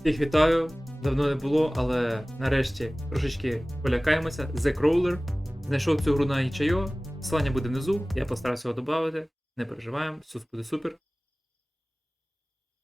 Всіх вітаю. Давно не було, але нарешті трошечки полякаємося. The Crawler. Знайшов цю гру на itch.io. Посилання буде внизу. Я постараюся його додати. Не переживаємо, все буде супер.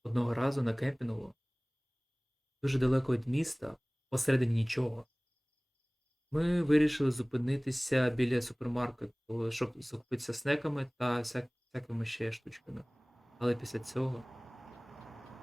Одного разу на кемпінгу, дуже далеко від міста, посередині нічого. Ми вирішили зупинитися біля супермаркету, щоб закупитися снеками та всяк- всякими ще штучками. Але після цього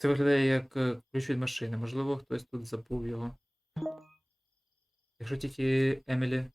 Це виглядає як е, ключ від машини. Можливо, хтось тут забув його. Якщо тільки Емілі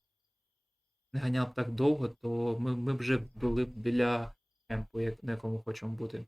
не ганяла б так довго, то ми, ми вже були б біля кемпу, як, на якому хочемо бути.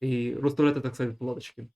І розставляти так сказати лодочки.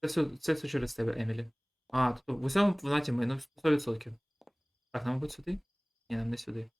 Це все, це все через тебе, Емілі. А, тобто в усьому вона тіми, ну 100%. Так, нам, мабуть, сюди? Ні, нам не сюди.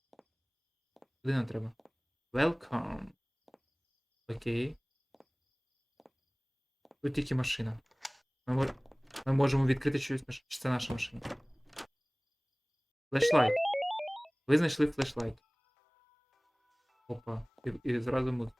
Куди нам треба? Welcome. Окей. Тут тільки машина. Ми, мож... Ми можемо відкрити щось, наш- чи це наша машина. Флешлайт. Ви знайшли флешлайт. Опа. І, і зразу мут.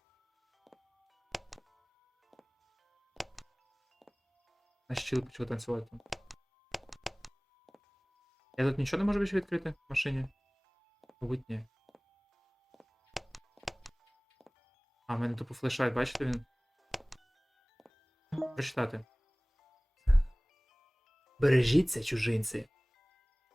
Наші чили почали танцювати. Я тут нічого не можу більше відкрити в машині? Мабуть, ні. А, в мене тупо флешлайт, бачите він? Прочитати. Бережіться, чужинці.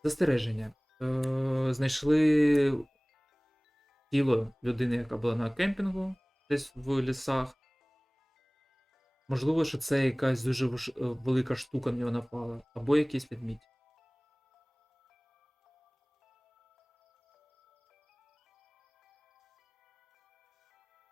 Застереження. Е, знайшли тіло людини, яка була на кемпінгу десь в лісах. Можливо, що це якась дуже е, велика штука на нього напала, або якийсь ведмідь.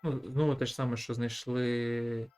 Ну, знову те ж саме, що знайшли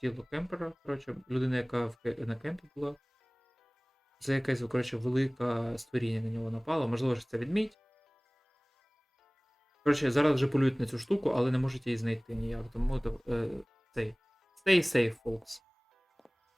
тіло кемпера, коротше, людина, яка в, на кемпі була. Це якесь, коротше, велика створіння на нього напало. Можливо, що це відмідь. Коротше, зараз вже полюють на цю штуку, але не можуть її знайти ніяк. Тому е, цей. Stay safe, folks.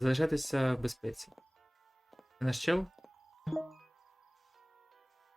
Залишайтеся в безпеці. Це наш чел?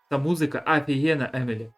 Та музика офігенна, Емілі.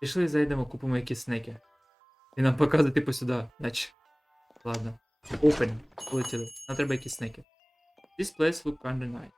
Пішли зайдемо, купимо якісь снеки. І нам показує, типу, сюди, наче. Ладно. Open. Полетіли. Нам треба якісь снеки. This place look kinda nice.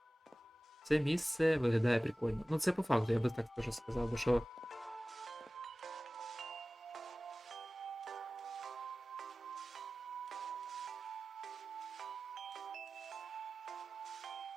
Це місце виглядає прикольно. Ну це по факту, я би так теж сказав, бо що.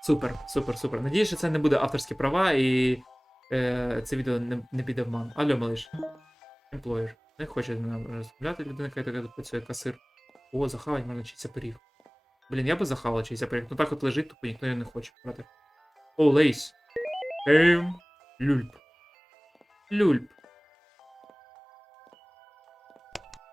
Супер, супер, супер. Надіюсь, що це не буде авторські права і е, це відео не, не піде в ман. Алло, малиш. Employer. Не хоче нам розмовляти людина, яка працює касир. О, захавать можна чийся пиріг. Блін, я би захавала чийся пиріг. Ну так от лежить, тупо ніхто його не хоче брати. О, лейс. Ем. Люльп. Люльп.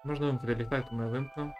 Можна вимкнути ліхтар, тому я вимкну.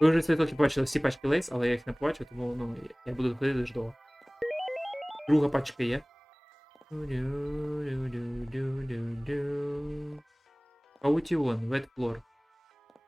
Ви вже трохи бачили всі пачки лейс, але я їх не побачив, тому ну, я буду доходити лише до. Друга пачка є. Каутіон, floor.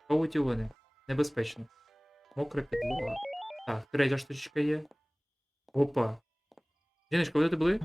Каутіони. Небезпечно. Мокра підлога. Так, третя штучка є. Опа. Жіночка, ви тут були?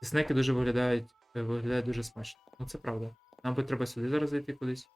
Ці снеки дуже виглядають, е, виглядають дуже смачно. Ну це правда. Нам би треба сюди зараз зайти кудись.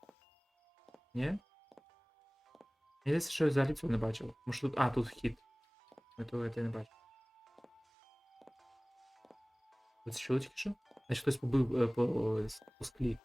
Ні? Мені здається, що взагалі цього не бачив. Може тут. А, тут вхід. Ми того я не бачив. Це чули що? Значить хтось побив е, по, по склі.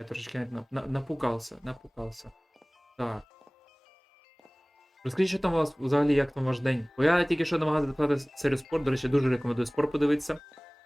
Я трошечки навіть на, на, напугався, напугався. Так. Розкажіть, що там у вас взагалі, як там ваш день? Бо я тільки що намагався запитати серію спорт, до речі, дуже рекомендую спорт подивитися.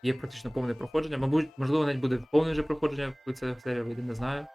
Є практично повне проходження. Мабуть, можливо, навіть буде повне вже проходження, коли ця серія вийде, не знаю.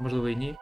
Можливо і ні.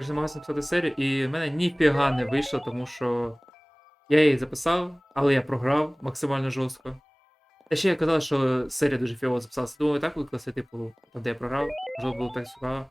Я намагався написати серію, і в мене ніфіга не вийшло, тому що я її записав, але я програв максимально жорстко. Та ще я казав, що серія дуже фіово записалася. Думаю, так викласти, типу, там, де я програв. Можливо, було так цікаво.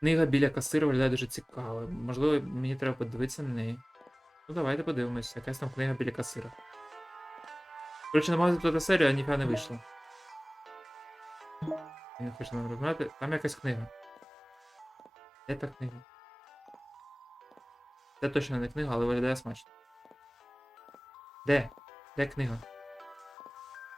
Книга біля касира виглядає дуже цікаво. Можливо, мені треба подивитися на неї. Ну, давайте подивимося. Якась там книга біля касира. Коротше, намагаюся тут серію, а ніфіга не вийшло. Я не хочу нам розмовляти. Там якась книга. Де та книга? Це точно не книга, але виглядає смачно. Де? Де книга?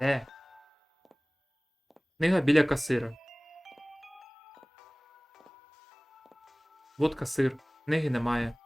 Де? Книга біля касира. Вот касир. Книги немає.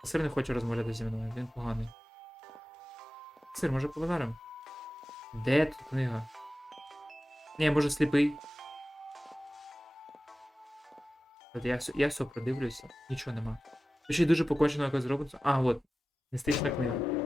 Касир не хоче розмовляти зі мною, він поганий. Касир, може поговоримо? Де тут книга? Ні, може сліпий. Я все, я все продивлюся, нічого нема. Ще й дуже покончено якось зроблено. А, от. Містична книга.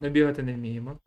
Ми бігати не вміємо.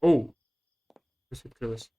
Оу! Щось відкрилось.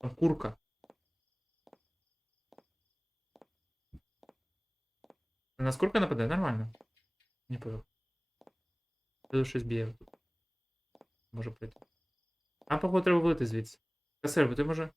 А, курка. На нас курка нападе? Нормально. Не понял. Тут щось б'є. Може прийти. А походу треба вилити звідси. Касир, бо ти може.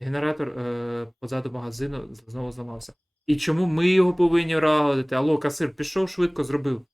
Генератор е, позаду магазину знову зламався. І чому ми його повинні радити? Алло, касир, пішов швидко, зробив.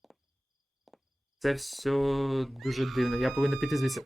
Це все дуже дивно. Я повинен піти звідси.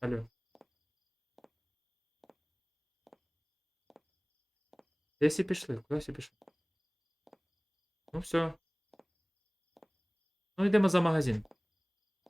Алло. Де всі пішли? Куди всі пішли? Ну все. Ну йдемо за магазин.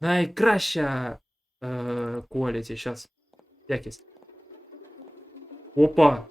Найкраща е, quality, зараз. Якість. Опа!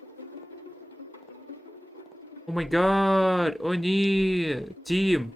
О май гад! О ні! Тім!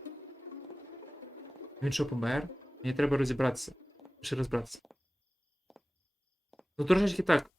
Він що, помер? Мені треба розібратися. Ще розбратися. Ну трошечки так.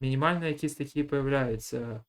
Мінімально якісь такі появляються.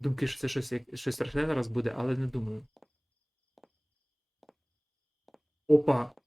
Думки, що це щось, щось страшне зараз буде, але не думаю. Опа.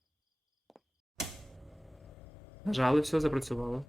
Нажали, все запрацювало.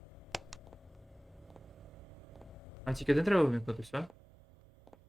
А тільки один треба вимкнути, все?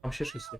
Там ще щось.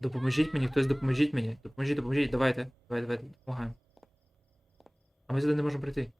Допоможіть мені, хтось допоможіть мені. Допоможіть, допоможіть, давайте. Давайте, давайте, допомагаємо. А ми сюди не можемо прийти.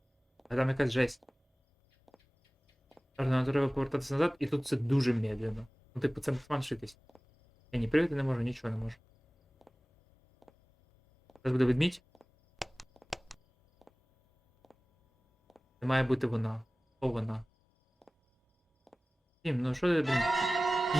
А там якась жесть. Нам треба повертатися назад, і тут все дуже медленно. Ну, типу, це фаншитись. Я ні привіти не можу, нічого не можу. Зараз буде ведмідь. Це має бути вона. О, вона. Тім, ну що ти, блін.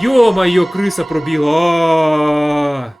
Йо-моє, криса пробігла!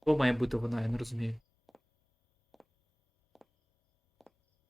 Хто має бути вона, я не розумію.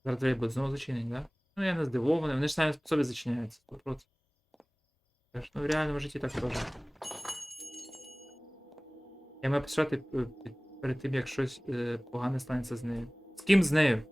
Зараз двері будуть знову зачинені, да? Ну я не здивований, вони ж самі собі зачиняються. Ну в реальному житті так теж. Я маю писати е, перед тим, як щось е, погане станеться з нею. З ким з нею?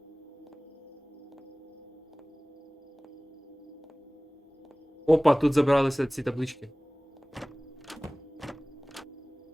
Опа, тут забралися ці таблички.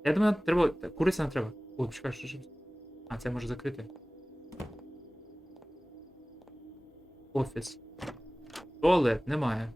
Я думаю, треба. Куриця не треба. О, почекай, що ж. А, це може закрити. Офіс. Туалет немає.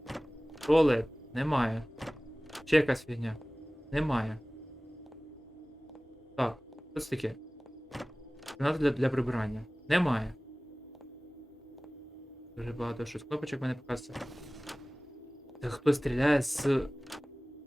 Туалет немає. Ще якась фігня. Немає. Так, що таке? Кімната для, для прибирання. Немає. Дуже багато щось. Кнопочок мене показує. Та хтось стріляє з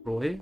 зброї?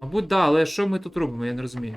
Мабуть, да, але що ми тут робимо, я не розумію.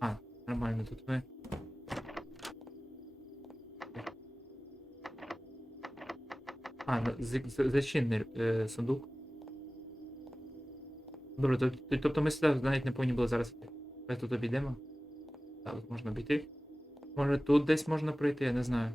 А, нормально, тут ми. А, ну, зачинний е, сундук. Добре, то- то- тобто ми сюди навіть не повинні були зараз. Ми тут обійдемо. Так, тут можна обійти. Може тут десь можна пройти, я не знаю.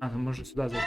А, ну може сюди зайти.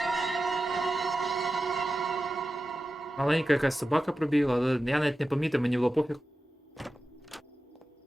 Маленька якась собака пробігла, але я навіть не помітив, мені було пофіг.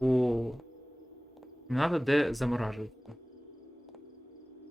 О. Кімната, де заморажується.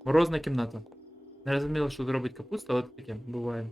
Морозна кімната. Не розуміло, що тут робить капуста, але таке буває.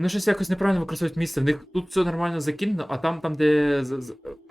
Вони щось якось неправильно використовують місце. В них тут все нормально закинено, а там, там, де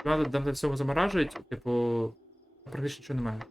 там, де всьому заморажують, типу, практично нічого немає.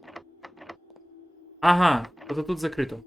Ага, тобто тут закрито.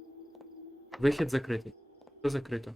Вихід закритий. Все закрито.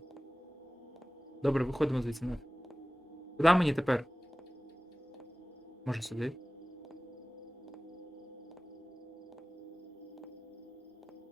Добре, виходимо звідси нафіг. Куди мені тепер? Може сюди?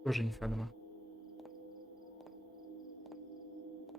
Тоже ніфіга нема.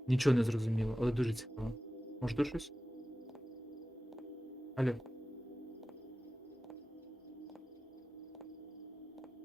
Нічого не зрозуміло, але дуже цікаво. Може тут щось? Алло.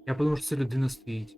Я подумав, що це людина стоїть.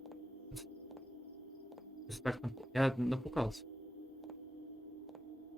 Ось так Я напукався.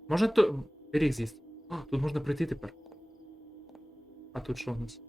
Можна то. Пиріг з'їсти. А, тут можна прийти тепер. А тут що у нас?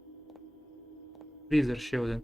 Фрізер ще один.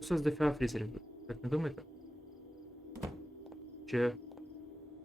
Все з дофіга фрізерів. Так не думаєте? Чи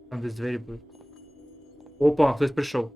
там десь двері були? Опа, хтось прийшов.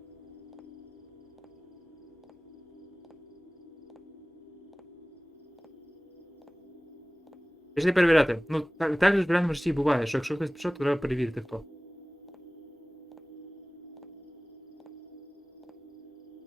Пішли перевіряти. Ну, так, так же в реальному житті і буває, що якщо хтось пішов, то треба перевірити хто.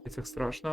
І це страшно.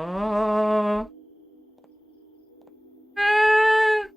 Е.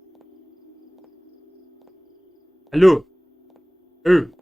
Алло. Ей.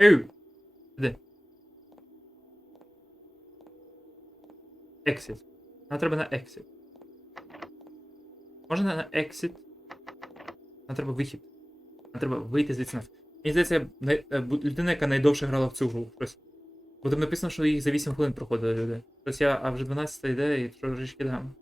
Ей. Де? Exit. Нам треба на exit. Можна на exit? Нам треба вихід. Нам треба вийти звідси. нафіг. Мені здається, людина, яка найдовше грала в цю гру. Щось. Бо там написано, що їх за 8 хвилин проходили люди. Тобто я, а вже 12 йде і трошечки дам.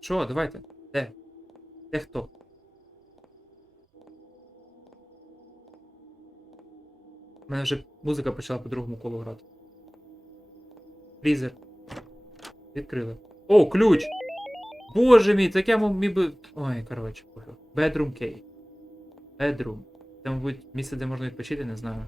Що, давайте? Де? Де хто? У мене вже музика почала по другому колу грати. Фрізер. Відкрили. О, ключ! Боже мій, так я міг би. Ой, коротше, пофіг. Bedroom key. Bedroom. Це, мабуть, місце, де можна відпочити, не знаю.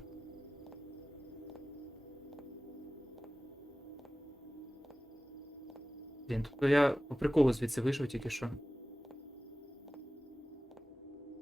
Блін, тобто я по приколу звідси вийшов тільки що.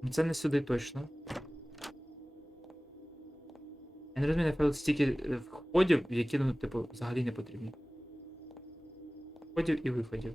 Ну, Це не сюди точно. Я не розумію, напевно, стільки е, входів, які, ну, типу, взагалі не потрібні. Входів і виходів.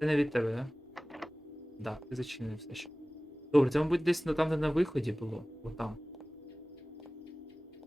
Це не від тебе, да? Да, ти зачинений все ще. Добре, це, мабуть, десь ну, там, де на виході було. Отам.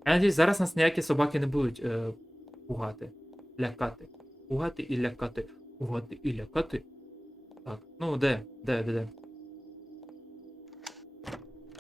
Я надіюсь, зараз нас ніякі собаки не будуть е, пугати. Лякати. Пугати і лякати. Пугати і лякати. Так, ну де? Де, де, де?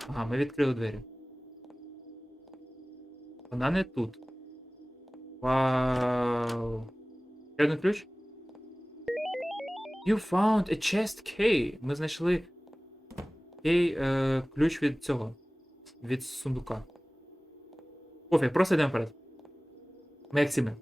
Ага, ми відкрили двері. Вона не тут. Вау. Ще один ключ? You found a chest key. Ми знайшли кей, е, ключ від цього. Від сундука. Пофіг, просто йдемо вперед. Ми як сіми.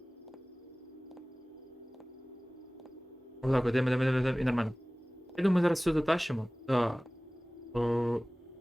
Отак, йдемо, йдемо, йдемо, йдемо, і нормально. Я думаю, зараз все дотащимо. Да. О,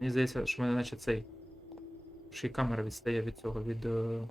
мені здається, що в мене наче цей. Ще й камера відстає від цього, від. е,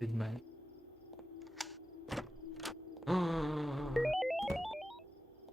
від мене.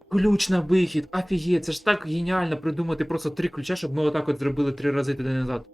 Ключ на вихід, офігеть, це ж так геніально придумати просто три ключа, щоб ми отак от зробили три рази туди назад.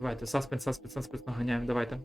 Давайте, саспенс, саспенс, саспенс наганяємо, давайте.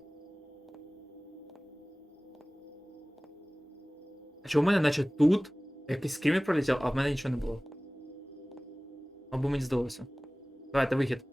А що у мене наче тут якийсь скрімер пролетів, а в мене нічого не було. Або мені здалося. Давайте, вихід.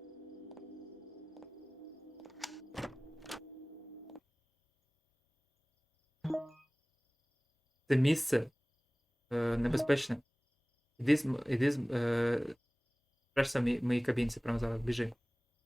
Це місце е, небезпечне. Іди з, іди з, е, в моїй кабінці прямо зараз, біжи.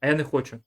А я не хочу.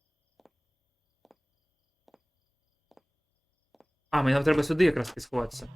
А, мені нам треба сюди якраз сховатися.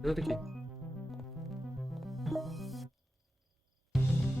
Хто такий?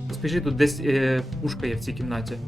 Поспіши, тут десь е, пушка є в цій кімнаті.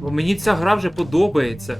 Бо мені ця гра вже подобається.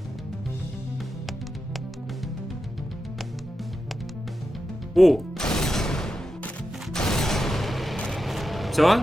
О! Все?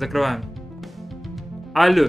Закриваємо. Алло.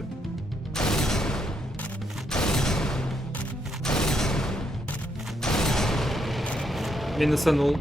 Мінусанув.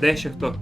Де ще хто?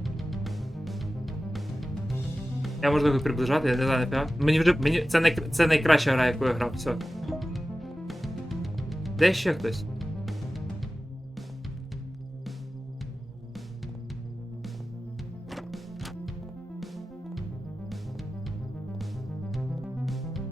Я можу його приближати, я не знаю, нафіга. Мені вже. Мені, це, най, це найкраща гра, яку я грав, все. Де ще хтось?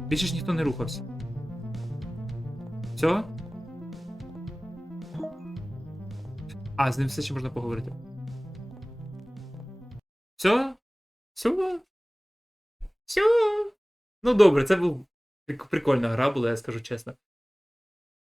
Більше ж ніхто не рухався. Все? А, з ним все ще можна поговорити. Все? Все? Все? Ну добре, це був прикольна гра була, я скажу чесно.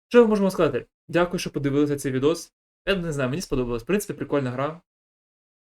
Що ми можемо сказати? Дякую, що подивилися цей відос. Я не знаю, мені сподобалось. В принципі, прикольна гра.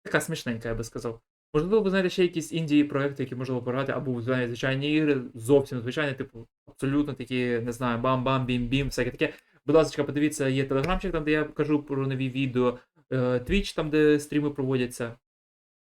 Така смішненька, я би сказав. Можливо, ви знаєте ще якісь індії проекти, які можливо пограти, або звичайні ігри, зовсім звичайні, типу, абсолютно такі, не знаю, бам-бам, бім-бім, всяке таке. Будь ласка, подивіться, є телеграмчик, там, де я кажу про нові відео, е, Twitch, там, де стріми проводяться.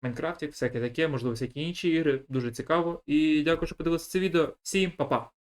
Майнкрафтик, всяке таке, можливо, всякі інші ігри. Дуже цікаво. І дякую, що подивилися це відео. Всім па-па!